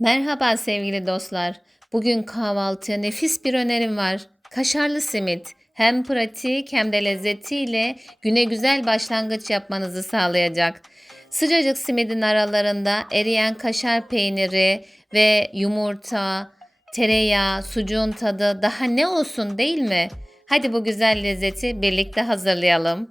Merhaba sevgili dostlar. Bugün kahvaltıya nefis bir önerim var. Kaşarlı simit. Hem pratik hem de lezzetiyle güne güzel başlangıç yapmanızı sağlayacak. Sıcacık simidin aralarında eriyen kaşar peyniri ve yumurta, tereyağı, sucuğun tadı daha ne olsun değil mi? Hadi bu güzel lezzeti birlikte hazırlayalım.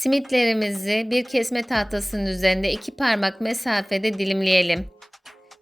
Simitlerimizi bir kesme tahtasının üzerinde iki parmak mesafede dilimleyelim.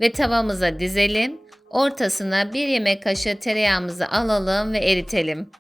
Ve tavamıza dizelim. Ortasına bir yemek kaşığı tereyağımızı alalım ve eritelim.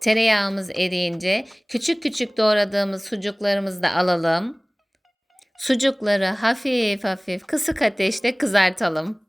Tereyağımız eriyince küçük küçük doğradığımız sucuklarımızı da alalım. Sucukları hafif hafif kısık ateşte kızartalım.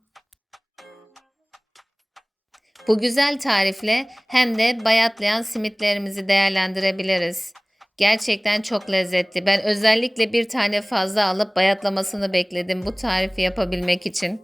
Bu güzel tarifle hem de bayatlayan simitlerimizi değerlendirebiliriz. Gerçekten çok lezzetli. Ben özellikle bir tane fazla alıp bayatlamasını bekledim bu tarifi yapabilmek için.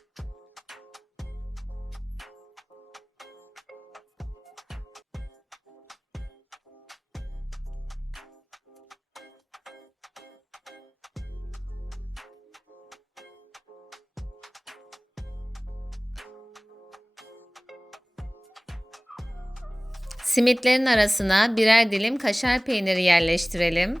Simitlerin arasına birer dilim kaşar peyniri yerleştirelim.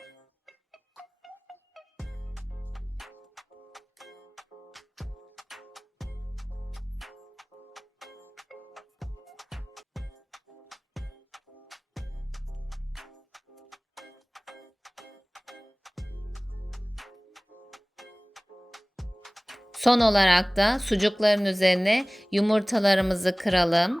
Son olarak da sucukların üzerine yumurtalarımızı kıralım.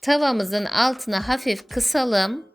Tavamızın altına hafif kısalım.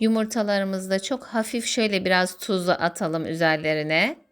Yumurtalarımızda çok hafif şöyle biraz tuzu atalım üzerlerine.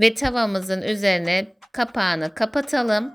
Ve tavamızın üzerine kapağını kapatalım.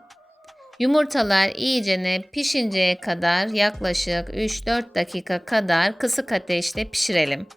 Yumurtalar iyicene pişinceye kadar yaklaşık 3-4 dakika kadar kısık ateşte pişirelim.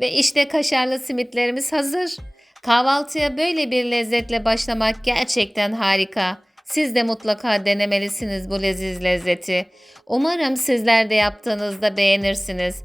Ve işte kaşarlı simitlerimiz hazır. Kahvaltıya böyle bir lezzetle başlamak gerçekten harika. Siz de mutlaka denemelisiniz bu leziz lezzeti. Umarım sizler de yaptığınızda beğenirsiniz.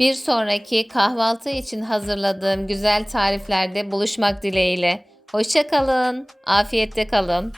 Bir sonraki kahvaltı için hazırladığım güzel tariflerde buluşmak dileğiyle. Hoşçakalın, afiyette kalın.